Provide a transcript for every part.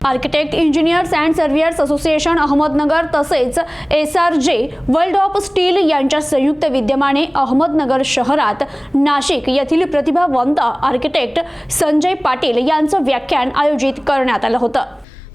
Architect engineers and surveyors association Ahmednagar तसेच S R J world of steel यांच्या संयुक्त विद्यमाने अहमदनगर शहरात नाशिक येथील प्रतिभावंत आर्किटेक्ट संजय पाटील यांचं व्याख्यान आयोजित करण्यात आलं होतं.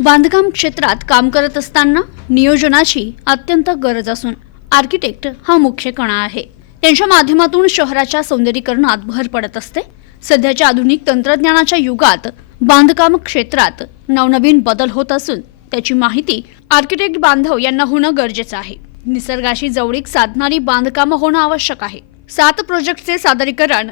बांधकाम क्षेत्रात काम करत असताना नियोजनाची अत्यंत गरज असून आर्किटेक्ट हा मुख्य कणा आहे. त्यांच्या माध्यमातून शहराच्या सौंदर्यीकरणात भर पडत असते. सध्याच्या आधुनिक तंत्रज्ञानाच्या युगात बांधकाम क्षेत्रात नवनवीन बदल होत असून त्याची माहिती आर्किटेक्ट बांधव यांना होणं गरजेचं आहे. निसर्गाशी जवळीक साधणारी बांधकामं होणं आवश्यक आहे. सात प्रोजेक्टचे सादरीकरण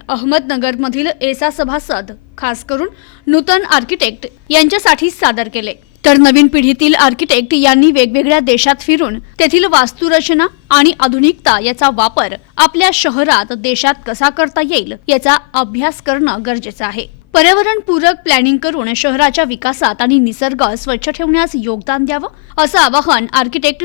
अहमदनगरमधील एसा सभासद खास करून नूतन आर्किटेक्ट यांच्यासाठी सादर केले. तर नवीन पिढीतील आर्किटेक्ट यांनी वेगवेगळ्या देशात फिरून तेथील वास्तुरचना आणि आधुनिकता याचा वापर आपल्या शहरात देशात कसा करता येईल याचा अभ्यास करणं गरजेचं आहे. पर्यावरणपूरक प्लॅनिंग करून शहराच्या विकासात आणि निसर्ग स्वच्छ ठेवण्यास योगदान द्यावं असं आवाहन आर्किटेक्ट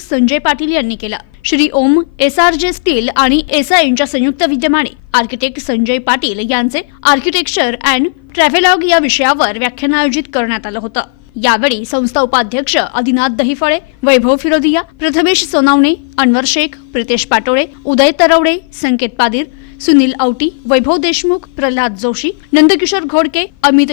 संजय पाटील यांनी केलं. Shri Om S R J steel आणि एसआय यांच्या संयुक्त विद्यमाने आर्किटेक्ट संजय पाटील यांचे आर्किटेक्चर अँड ट्रॅव्हलॉग या विषयावर व्याख्यान आयोजित करण्यात आलं होतं. यावेळी संस्था उपाध्यक्ष आदिनाथ दहिफळे वैभव फिरोदिया प्रथमेश सोनावणे अनवर शेख प्रितेश पाटोळे उदय तरवडे संकेत पादीर सुनील औटी वैभव देशमुख प्रल्हाद जोशी नंदकिशोर घोडके अमित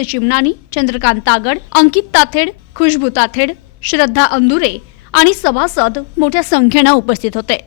चिमनानी चंद्रकांत तागड अंकित ताथेड खुशबू ताथेड श्रद्धा अंदुरे आणि सभासद मोठ्या संख्येनं उपस्थित होते.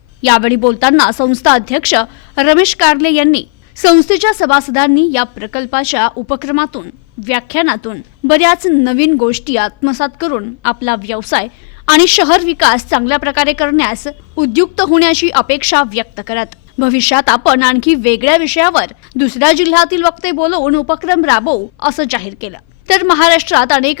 यावेळी बोलताना संस्था अध्यक्ष रमेश कारले यांनी संस्थेच्या सभासदांनी या प्रकल्पाच्या उपक्रमातून व्याख्यानातून बऱ्याच नवीन गोष्टी आत्मसात करून आपला व्यवसाय आणि शहर विकास चांगल्या प्रकारे करण्यास उद्युक्त होण्याची अपेक्षा व्यक्त करत भविष्यात आपण आणखी वेगळ्या विषयावर दुसऱ्या जिल्ह्यातील वक्ते बोलवून उपक्रम राबवू असं जाहीर केलं. तर महाराष्ट्रात अनेक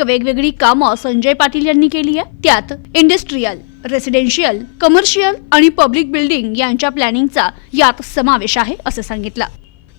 वेगवेगळी कामं संजय पाटील यांनी केली आहे. त्यात इंडस्ट्रीयल रेसिडेन्शियल कमर्शियल आणि पब्लिक बिल्डिंग यांच्या प्लॅनिंगचा यात समावेश आहे असं सांगितलं.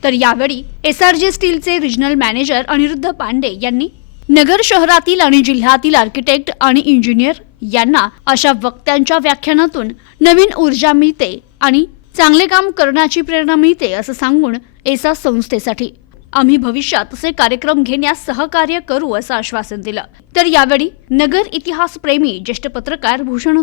तर यावेळी एस आर जी स्टीलचे रिजनल मॅनेजर अनिरुद्ध पांडे यांनी नगर शहरातील आणि जिल्ह्यातील आर्किटेक्ट आणि इंजिनियर यांना अशा वक्त्यांच्या व्याख्यानातून नवीन ऊर्जा मिळते आणि चांगले काम करण्याची प्रेरणा मिळते असं सांगून एसा संस्थेसाठी. आम्ही भविष्यात असे कार्यक्रम घेण्यास सहकार्य करू असं आश्वासन दिलं. तर यावेळी नगर इतिहास प्रेमी ज्येष्ठ पत्रकार भूषण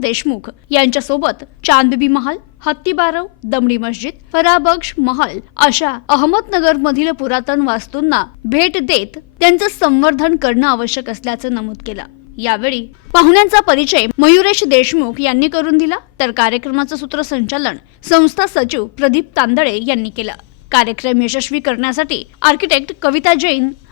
देशमुख यांच्यासोबत चांदबी महाल हत्तीबारव दमडी मस्जिद फराबक्ष महल अशा अहमदनगरमधील पुरातन वास्तूंना भेट देत त्यांचं संवर्धन करणं आवश्यक असल्याचं नमूद केलं. यावेळी पाहुण्यांचा परिचय मयुरेश देशमुख यांनी करून दिला. तर कार्यक्रमाचं सूत्रसंचालन संस्था सचिव प्रदीप तांदळे यांनी केलं. कार्यक्रम यशस्वी करण्यासाठी आर्किटेक्ट कविता जैन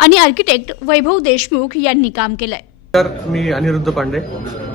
आणि आर्किटेक्ट वैभव देशमुख यांनी काम केलंय. तर मी अनिरुद्ध पांडे.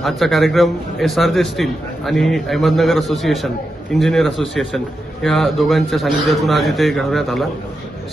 आजचा कार्यक्रम एस आर जे स्टील आणि अहमदनगर असोसिएशन इंजिनियर असोसिएशन या दोघांच्या सानिध्यातून आज इथे घडवण्यात आला.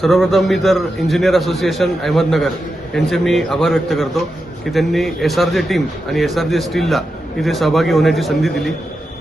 सर्वप्रथम मी तर इंजिनियर असोसिएशन अहमदनगर यांचे मी आभार व्यक्त करतो की त्यांनी एस आर जे टीम आणि एस आर जे स्टीलला इथे सहभागी होण्याची संधी दिली.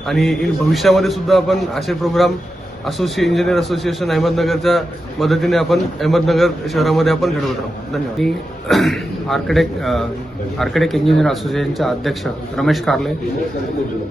आणि इन भविष्यामध्ये सुद्धा आपण असे प्रोग्राम असोसिए इंजिनियर असोसिएशन अहमदनगरच्या मदतीने आपण अहमदनगर शहरामध्ये आपण घडवत राहू धन्यवाद. मी आर्किटेक्ट आर्किटेक्ट इंजिनियर असोसिएशनचे अध्यक्ष रमेश कारले.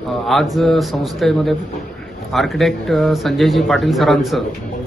आज संस्थेमध्ये आर्किटेक्ट संजयजी पाटील सरांचं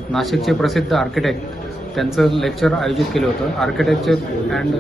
नाशिकचे प्रसिद्ध आर्किटेक्ट त्यांचं लेक्चर आयोजित केलं होतं. Architecture and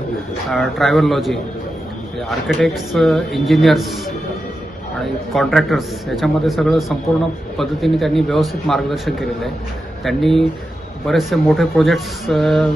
tribology architects engineers आणि कॉन्ट्रॅक्टर्स याच्यामध्ये सगळं संपूर्ण पद्धतीने त्यांनी व्यवस्थित मार्गदर्शन केलेलं आहे. त्यांनी बरेचसे मोठे प्रोजेक्ट्स uh,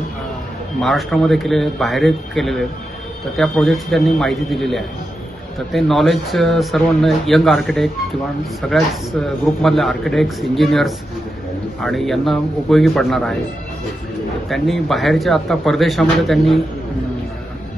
महाराष्ट्रामध्ये केलेले आहेत बाहेर केलेले आहेत. तर त्या प्रोजेक्टची त्यांनी माहिती दिलेली आहे. तर ते नॉलेज सर्व यंग आर्किटेक्ट किंवा सगळ्याच ग्रुपमधल्या आर्किटेक्ट्स इंजिनियर्स आणि यांना उपयोगी पडणार आहे. त्यांनी बाहेरच्या आत्ता परदेशामध्ये त्यांनी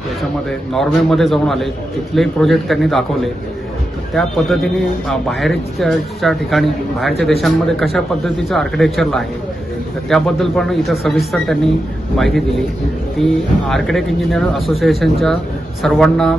याच्यामध्ये नॉर्वेमध्ये जाऊन आले तिथलेही प्रोजेक्ट त्यांनी दाखवले. तर त्या पद्धतीने बाहेरच्या ठिकाणी बाहेरच्या देशांमध्ये कशा पद्धतीचं आर्किटेक्चरला आहे तर त्याबद्दल पण इथं सविस्तर त्यांनी माहिती दिली. ती आर्किटेक्ट इंजिनियर असोसिएशनच्या सर्वांना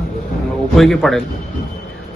उपयोगी पडेल.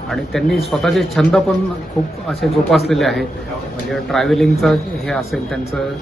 आणि त्यांनी स्वतःचे छंद पण खूप असे जोपासलेले आहेत. म्हणजे ट्रॅव्हलिंगचं हे असेल त्यांचं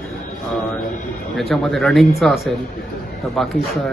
याच्यामध्ये रनिंगचं असेल तर बाकीचं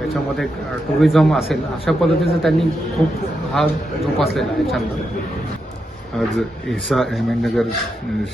याच्यामध्ये टुरिझम असेल अशा पद्धतीचं त्यांनी खूप हा जोपासलेला आहे छंद. आज एसा अहमदनगर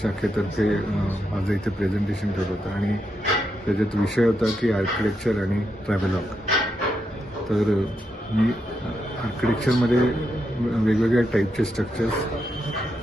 शाखेतर्फे माझं इथे प्रेझेंटेशन करत होतं. आणि त्याच्यात विषय होता की आर्किटेक्चर आणि ट्रॅव्हलॉग तर मी आर्किटेक्चरमध्ये वेगवेगळ्या टाईपचे स्ट्रक्चर्स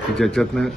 की ज्याच्यातनं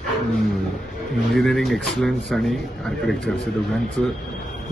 इंजिनिअरिंग एक्सलन्स आणि आर्किटेक्चर दोघांचं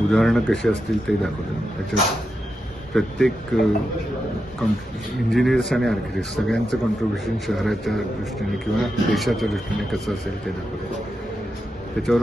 उदाहरणं कशी असतील ते दाखवलं. त्याच्यात प्रत्येक इंजिनियर्स आणि आर्किटेक्ट सगळ्यांचं कॉन्ट्रीब्युशन शहराच्या दृष्टीने किंवा देशाच्या दृष्टीने कसं असेल ते दाखवलं. त्याच्यावर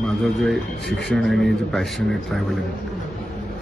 माझं जे शिक्षण आणि जे पॅशन आहे ट्रॅव्हलिंग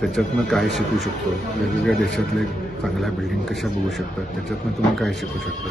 त्याच्यातनं काय शिकू शकतो? वेगवेगळ्या देशातले चांगल्या बिल्डिंग कशा बघू शकतात त्याच्यातनं तुम्ही काय शिकू शकता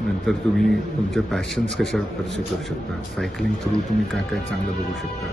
नंतर तुम्ही तुमच्या पॅशन्स कशा परस्यू करू शकता सायकलिंग थ्रू तुम्ही काय काय चांगलं बघू शकता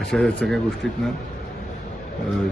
अशा या सगळ्या गोष्टीतनं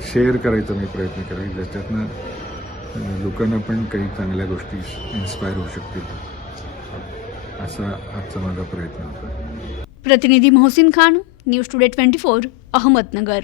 शेअर करायचा मी प्रयत्न करेन. ज्याच्यातनं लोकांना पण काही चांगल्या गोष्टी इन्स्पायर होऊ शकतील. असा आजचा माझा प्रयत्न होता. प्रतिनिधी Mohsin Khan news today twenty four Ahmednagar.